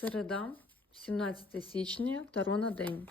Середа, 17 січня, Таро на день.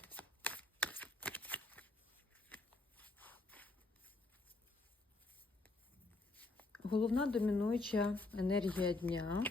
Головна домінуюча енергія дня.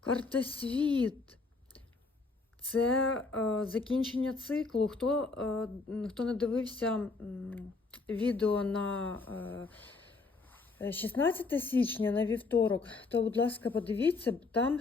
Карта світ. Це е, закінчення циклу. Хто, е, хто не дивився м, відео на е, 16 січня на вівторок, то, будь ласка, подивіться, там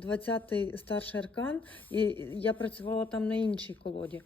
20-й старший аркан, і я працювала там на іншій колоді.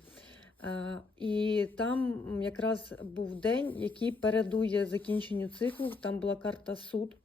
Е, І там якраз був день, який передує закінченню циклу. Там була карта суд.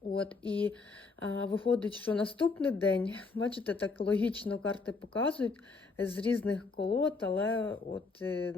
От, і а, виходить, що наступний день, бачите, так логічно карти показують з різних колод, але от е,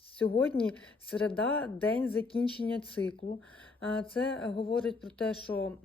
сьогодні середа, день закінчення циклу. Це говорить про те, що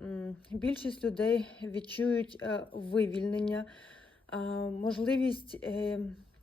більшість людей відчують е, вивільнення, можливість е,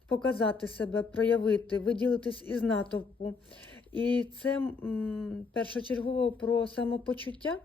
показати себе, проявити, виділитись із натовпу. І це першочергово про самопочуття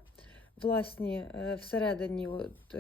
власні е, всередині. От,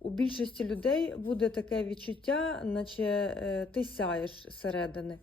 у більшості людей буде таке відчуття, наче ти сяєш зсередини.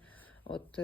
От,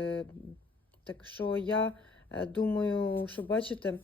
так що я думаю, що бачите,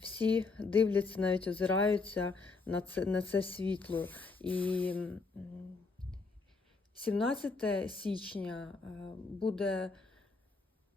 всі дивляться, навіть озираються на це, на це світло. І 17 січня е, буде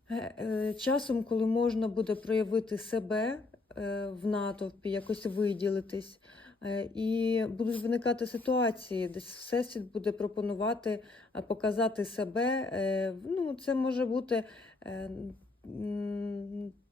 е, е, часом, коли можна буде проявити себе е, в натовпі, якось виділитись. Е, І будуть виникати ситуації, десь всесвіт буде пропонувати е, показати себе. Е, Ну, це може бути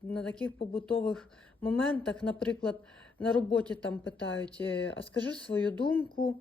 на таких побутових моментах, наприклад, на роботі там питають, а скажи свою думку.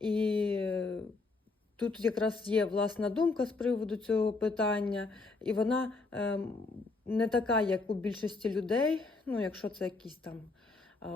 І тут якраз є власна думка з приводу цього питання, і вона ем, не така, як у більшості людей, ну, якщо це якісь там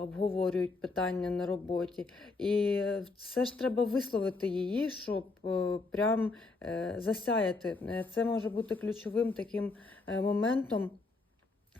обговорюють питання на роботі. І все ж треба висловити її, щоб е, прям е, засяяти. Е, Це може бути ключовим таким е, моментом.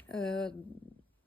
е,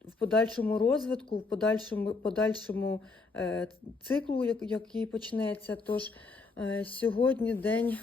В подальшому розвитку, в подальшому, подальшому е, циклу, який почнеться. Тож е, сьогодні день,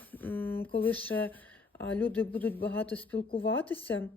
коли ще люди будуть багато спілкуватися,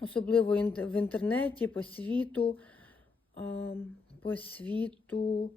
особливо в інтернеті, по світу, по світу.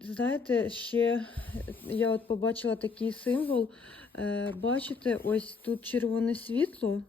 Знаєте, ще я от побачила такий символ. Е, Бачите, ось тут червоне світло.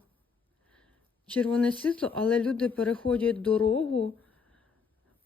Червоне світло, але люди переходять дорогу.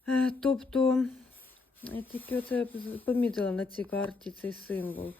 Е, Тобто, я тільки оце помітила на цій карті цей символ.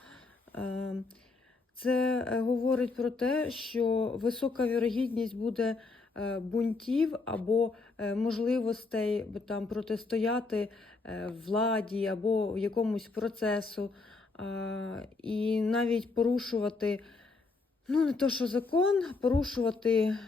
Це е, говорить про те, що висока вірогідність буде е, бунтів або е, можливостей там протистояти владі або якомусь процесу, і навіть порушувати. Ну, не то, що закон, порушувати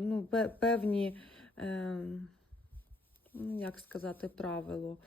ну, певні, е, ну, як сказати, правило.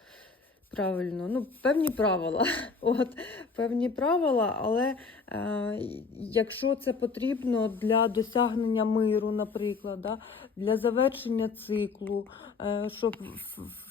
Правильно, ну, певні правила. От, певні правила, але е, якщо це потрібно для досягнення миру, наприклад, да, для завершення циклу, е, щоб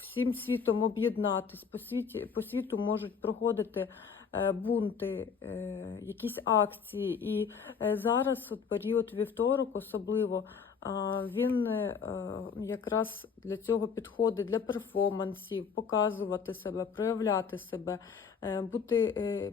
всім світом об'єднатись, по, світі, по світу можуть проходити бунти, е, якісь акції. І е, зараз, от період вівторок, особливо, він е, е, якраз для цього підходить для перформансів, показувати себе, проявляти себе, е, бути е,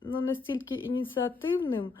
ну, не стільки ініціативним,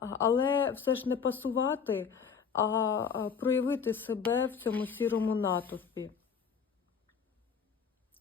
але все ж не пасувати, а проявити себе в цьому сірому натовпі.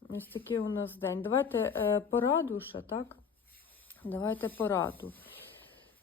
Ось такий у нас день. Давайте е, пораду ще, так? Давайте пораду.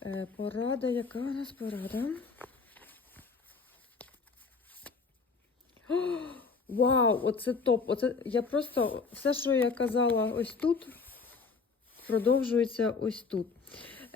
Е, порада, яка у нас порада? Вау, оце топ. Оце я просто все, що я казала ось тут, продовжується ось тут.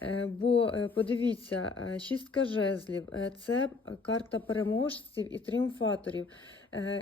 Е, Бо е, подивіться, шістка жезлів це карта переможців і тріумфаторів.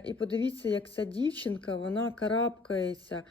І подивіться, як ця дівчинка вона карабкається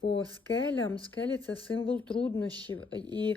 по скелям. Скелі це символ труднощів. І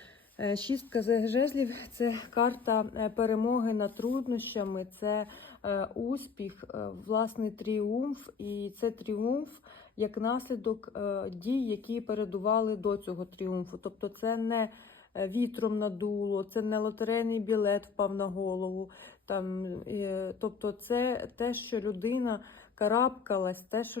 Е, Шістка жезлів це карта е, перемоги над труднощами, це е, успіх, е, власний тріумф, і це тріумф як наслідок е, дій, які передували до цього тріумфу. Тобто, це не е, вітром надуло, це не лотерейний білет впав на голову. Там, е, тобто, це те, що людина карабкалась, те, що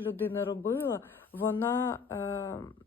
людина робила, вона. Е,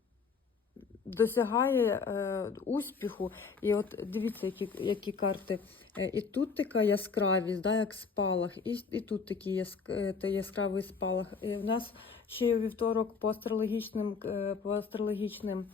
досягає е, успіху. І от дивіться, які, які карти. Е, І тут така яскравість, да, як спалах, і, і тут такий яск, е, яскравий спалах. І в нас ще й у вівторок по астрологічним, е, по астрологічним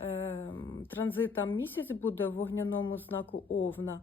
е, транзитам місяць буде в вогняному знаку Овна.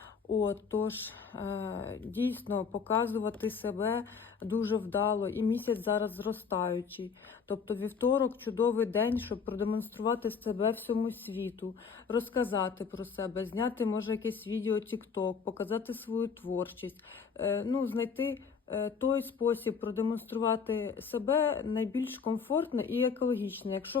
От, тож е, дійсно показувати себе дуже вдало, і місяць зараз зростаючий. Тобто вівторок чудовий день, щоб продемонструвати себе всьому світу, розказати про себе, зняти може якесь відео TikTok, показати свою творчість, е, ну, знайти е, той спосіб продемонструвати себе найбільш комфортно і екологічно. Якщо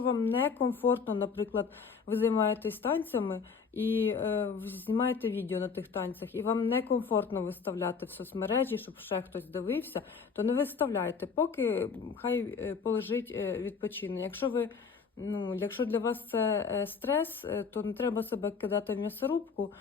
вам не комфортно, наприклад, ви займаєтесь танцями і е, знімаєте відео на тих танцях, і вам некомфортно виставляти в соцмережі, щоб ще хтось дивився, то не виставляйте, поки хай е, полежить е, відпочине. Якщо ви ну, якщо для вас це е, стрес, то не треба себе кидати в м'ясорубку.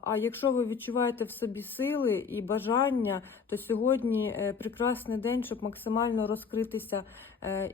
А, якщо ви відчуваєте в собі сили і бажання, то сьогодні прекрасний день, щоб максимально розкритися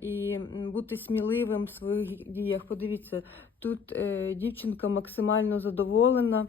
і бути сміливим в своїх діях. Подивіться, тут е, дівчинка максимально задоволена,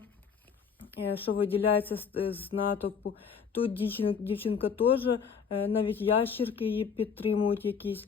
е, що виділяється з, з натовпу. Тут дівчинка, дівчинка теж, е, навіть ящірки її підтримують якісь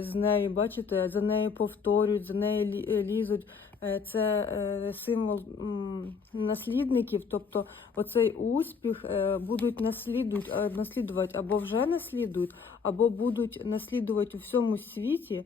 з нею, бачите, за нею повторюють, за нею лі- лізуть. Це символ наслідників, тобто оцей успіх будуть наслідують, е, наслідувати або вже наслідують, або будуть наслідувати у всьому світі.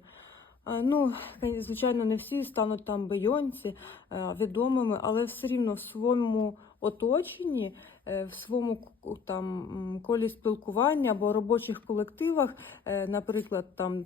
Ну, звичайно, не всі стануть там Бейонсі е, відомими, але все рівно в своєму оточенні, е, в своєму там колі спілкування або робочих колективах, е, наприклад, там,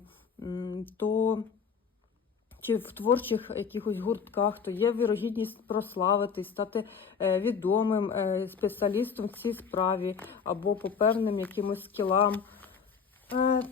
то чи в творчих якихось гуртках, то є вірогідність прославитись, стати відомим спеціалістом в цій справі або по певним якимось скілам.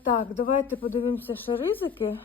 Так, давайте подивимося ще ризики.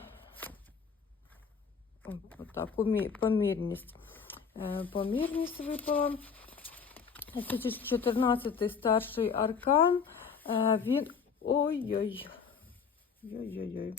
О, Отак, помірність. Е, Помірність випала. Це 14-й старший аркан. Е, Він. Ой-ой. Ой-ой-ой.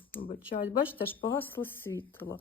Бачите, аж погасло світло.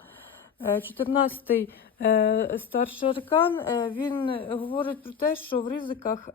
Е, 14-й е, старший аркан. Він говорить про те, що в ризиках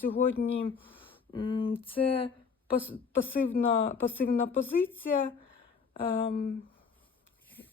сьогодні це пасивна, пасивна позиція.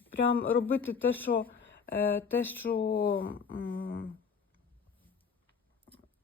Прям робити те, що, е, те, що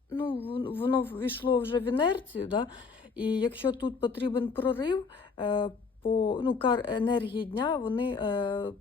ну, воно війшло вже в інерцію, да? і якщо тут потрібен прорив, е, по ну, кар енергії дня вони е,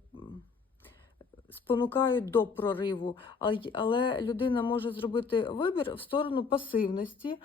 спонукають до прориву, але, людина може зробити вибір в сторону пасивності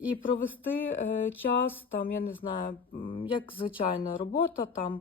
і провести час, там, я не знаю, як звичайна робота, там.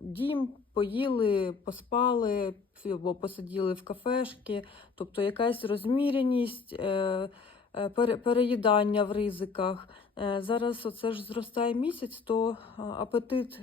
Дім, поїли, поспали або посиділи в кафешки, тобто якась розміреність, е, е, переїдання в ризиках. Е, Зараз оце ж зростає місяць, то апетит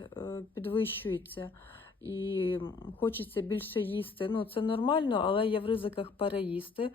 підвищується і хочеться більше їсти. Ну, це нормально, але є в ризиках переїсти.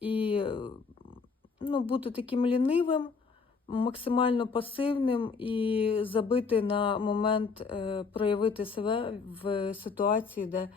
І ну, бути таким лінивим, максимально пасивним і забити на момент е, проявити себе в ситуації, де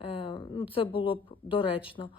е, ну, це було б доречно.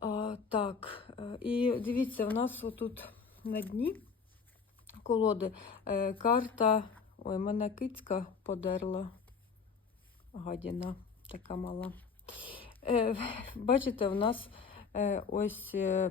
А, так, е, і дивіться, у нас отут на дні колоди карта. Ой, мене кицька подерла. Гадіна така мала. Бачите, у нас ось е,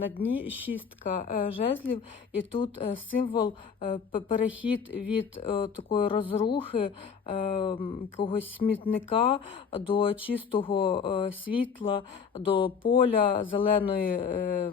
на дні шістка е, жезлів, і тут е, символ е, перехід від е, такої розрухи, е, м, якогось смітника до чистого е, світла, до поля, зеленої е,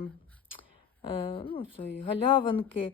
е, ну, цієї галявинки.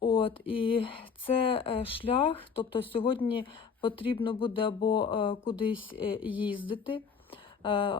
От, і це е, шлях, тобто сьогодні потрібно буде або е, кудись е, їздити,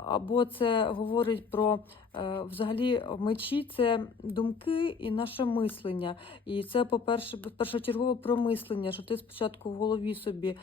або це говорить про е, взагалі мечі це думки і наше мислення. І це, по-перше, першочергове про мислення, що ти спочатку в голові собі е,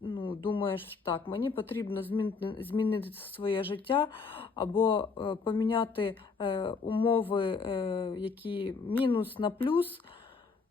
ну, думаєш, так, мені потрібно змінити, змінити своє життя або е, поміняти е, умови, е, які мінус на плюс.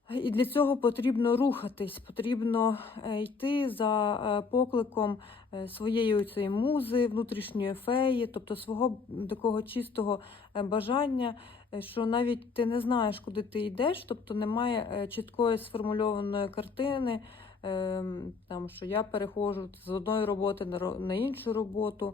І для цього потрібно рухатись, потрібно е, йти за е, покликом е, своєї цієї музи, внутрішньої феї, тобто свого такого чистого бажання, що навіть ти не знаєш, куди ти йдеш, тобто немає чіткої сформульованої картини, е, там, що я переходжу з одної роботи на іншу роботу,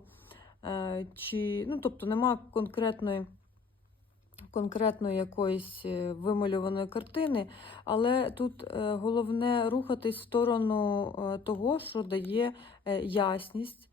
чи, ну, тобто немає конкретної конкретної якоїсь е, вималюваної картини, але тут е, головне рухатись в сторону е, того, що дає ясність,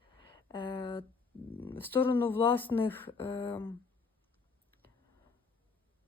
в сторону власних, е,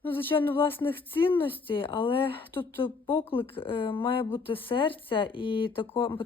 ну, звичайно, власних цінностей, але тут поклик має бути серця і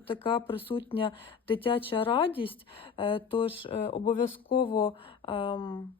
така присутня дитяча радість, тож обов'язково. ем,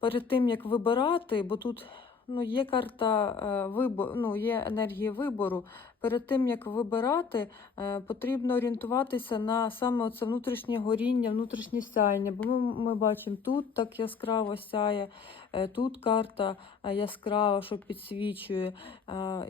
перед тим, як вибирати, бо тут ну, є карта е, ну, є енергія вибору. Перед тим, як вибирати, е, потрібно орієнтуватися на саме це внутрішнє горіння, внутрішнє сяєння. Бо ми, ми бачимо, тут так яскраво сяє, е, тут карта е, яскрава, що підсвічує.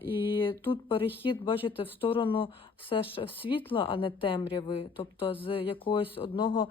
І тут перехід, бачите, в сторону все ж світла, а не темряви. Тобто з якогось одного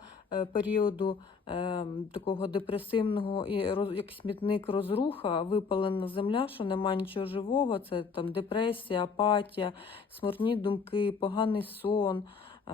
періоду е, такого депресивного і як смітник розруха, випалена земля, що нема нічого живого, це там депресія, апатія, смурні думки, поганий сон. Е,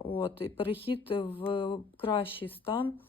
от, і перехід в кращий стан.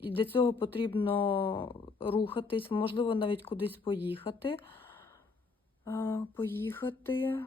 І для цього потрібно рухатись, можливо, навіть кудись поїхати. Е, Поїхати.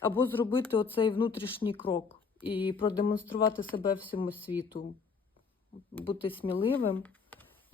Або зробити оцей внутрішній крок і продемонструвати себе всьому світу, бути сміливим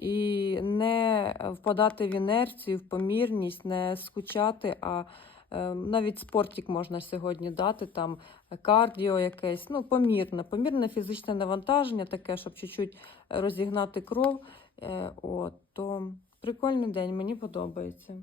і не впадати в інерцію, в помірність, не скучати, а е, навіть спортик можна сьогодні дати, там кардіо якесь, ну, помірне, помірне фізичне навантаження, таке, щоб чуть-чуть розігнати кров. Е, От, то прикольний день, мені подобається.